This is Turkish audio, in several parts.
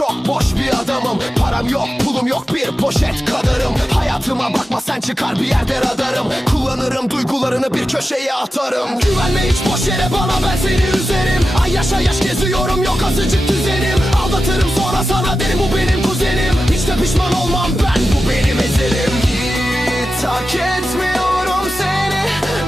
çok boş bir adamım. Param yok pulum yok bir poşet kadarım. Hayatıma bakma sen çıkar bir yerde radarım. Kullanırım duygularını bir köşeye atarım. Güvenme hiç boş yere bana ben seni üzerim. Ay yaşa yaş geziyorum yok azıcık düzenim. Aldatırım sonra sana derim bu benim kuzenim. Hiç de pişman olmam ben bu benim ezelim. Git hak etmiyorum seni.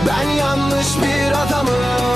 Ben yanlış bir adamım.